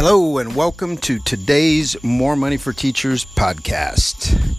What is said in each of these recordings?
Hello, and welcome to today's More Money for Teachers podcast.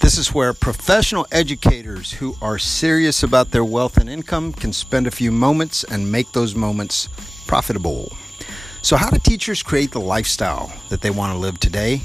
This is where professional educators who are serious about their wealth and income can spend a few moments and make those moments profitable. So, how do teachers create the lifestyle that they want to live today?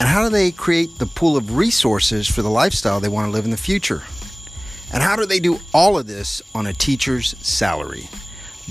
And how do they create the pool of resources for the lifestyle they want to live in the future? And how do they do all of this on a teacher's salary?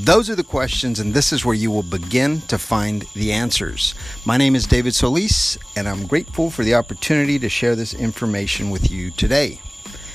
Those are the questions, and this is where you will begin to find the answers. My name is David Solis, and I'm grateful for the opportunity to share this information with you today.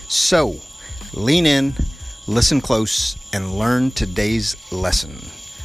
So, lean in, listen close, and learn today's lesson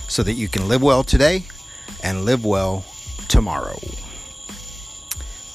so that you can live well today and live well tomorrow.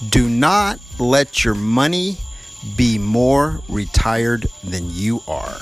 Do not let your money be more retired than you are.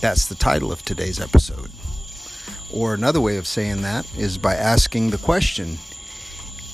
That's the title of today's episode. Or another way of saying that is by asking the question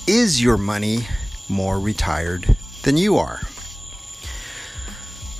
Is your money more retired than you are?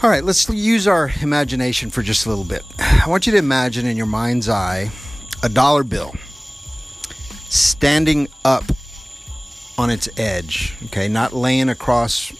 All right, let's use our imagination for just a little bit. I want you to imagine in your mind's eye a dollar bill standing up on its edge, okay, not laying across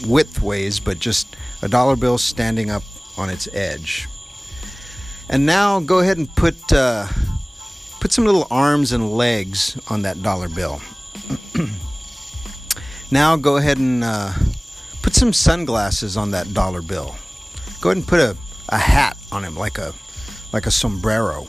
widthways, but just a dollar bill standing up on its edge. And now go ahead and put uh, put some little arms and legs on that dollar bill. now go ahead and uh, put some sunglasses on that dollar bill. Go ahead and put a, a hat on him like a like a sombrero.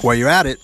While you're at it,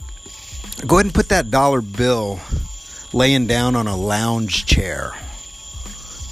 go ahead and put that dollar bill laying down on a lounge chair.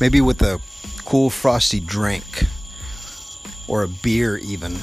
Maybe with a cool frosty drink or a beer, even,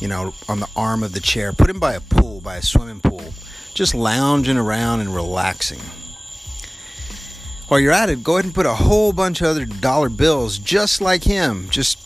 you know, on the arm of the chair. Put him by a pool, by a swimming pool, just lounging around and relaxing. While you're at it, go ahead and put a whole bunch of other dollar bills just like him, just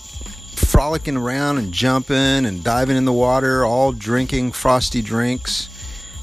frolicking around and jumping and diving in the water, all drinking frosty drinks,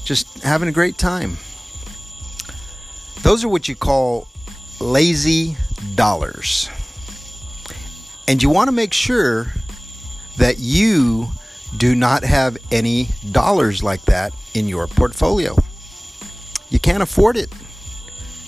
just having a great time. Those are what you call lazy dollars. And you want to make sure that you do not have any dollars like that in your portfolio. You can't afford it.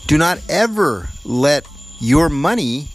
Do not ever let your money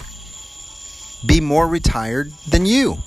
be more retired than you.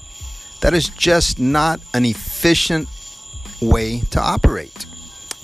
That is just not an efficient way to operate.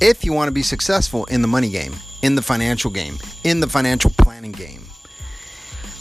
If you want to be successful in the money game, in the financial game, in the financial planning game,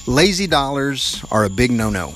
lazy dollars are a big no no.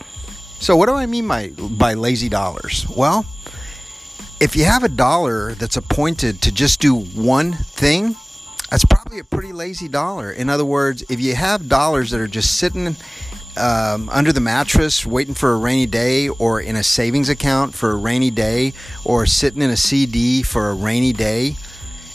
So, what do I mean by, by lazy dollars? Well, if you have a dollar that's appointed to just do one thing, that's probably a pretty lazy dollar. In other words, if you have dollars that are just sitting um, under the mattress waiting for a rainy day, or in a savings account for a rainy day, or sitting in a CD for a rainy day,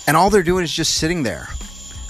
and all they're doing is just sitting there,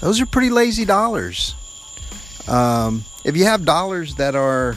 those are pretty lazy dollars. Um, if you have dollars that are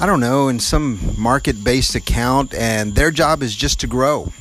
I don't know, in some market based account, and their job is just to grow.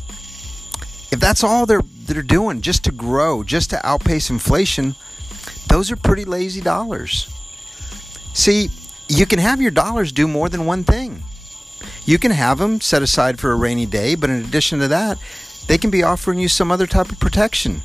If that's all they're they're doing, just to grow, just to outpace inflation, those are pretty lazy dollars. See, you can have your dollars do more than one thing. You can have them set aside for a rainy day, but in addition to that, they can be offering you some other type of protection.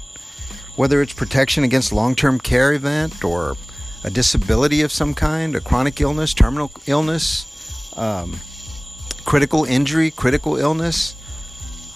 Whether it's protection against long-term care event or a disability of some kind, a chronic illness, terminal illness, um, critical injury, critical illness.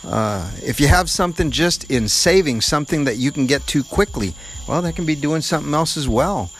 Uh, if you have something just in saving, something that you can get to quickly, well, that can be doing something else as well.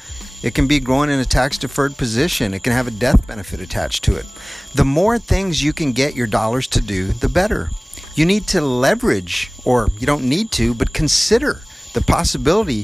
It can be growing in a tax deferred position. It can have a death benefit attached to it. The more things you can get your dollars to do, the better. You need to leverage, or you don't need to, but consider the possibility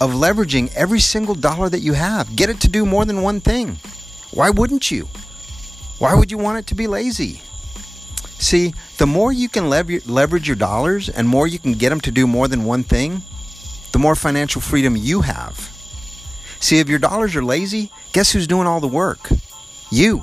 of leveraging every single dollar that you have. Get it to do more than one thing. Why wouldn't you? Why would you want it to be lazy? See, the more you can leverage your dollars and more you can get them to do more than one thing, the more financial freedom you have. See, if your dollars are lazy, guess who's doing all the work? You.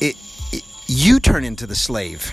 It, it, you turn into the slave,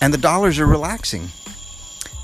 and the dollars are relaxing.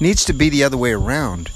Needs to be the other way around.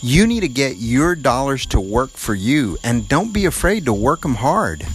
You need to get your dollars to work for you, and don't be afraid to work them hard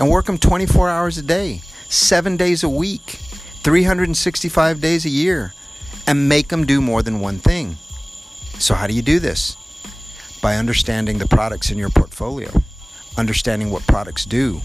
and work them 24 hours a day, seven days a week, 365 days a year, and make them do more than one thing. So, how do you do this? By understanding the products in your portfolio, understanding what products do,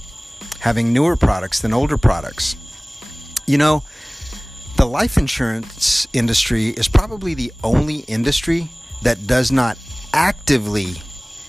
having newer products than older products. You know, the life insurance industry is probably the only industry that does not actively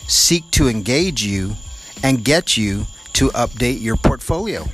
seek to engage you and get you to update your portfolio.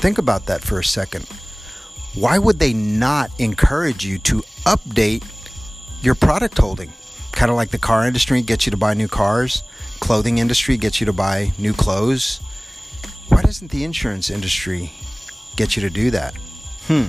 Think about that for a second. Why would they not encourage you to update your product holding? Kind of like the car industry gets you to buy new cars, clothing industry gets you to buy new clothes. Why doesn't the insurance industry get you to do that? Hmm.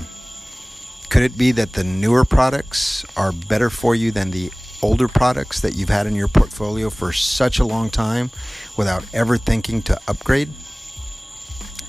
Could it be that the newer products are better for you than the older products that you've had in your portfolio for such a long time without ever thinking to upgrade?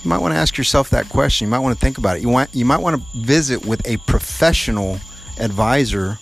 You might want to ask yourself that question. You might want to think about it. You want you might want to visit with a professional advisor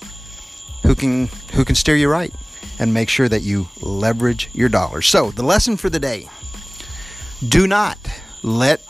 who can who can steer you right and make sure that you leverage your dollars. So, the lesson for the day. Do not let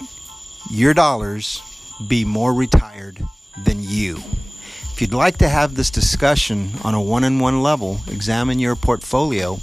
your dollars be more retired than you. If you'd like to have this discussion on a one on one level, examine your portfolio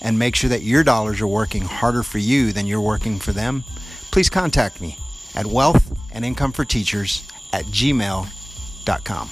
and make sure that your dollars are working harder for you than you're working for them, please contact me at wealth and income for teachers at gmail.com.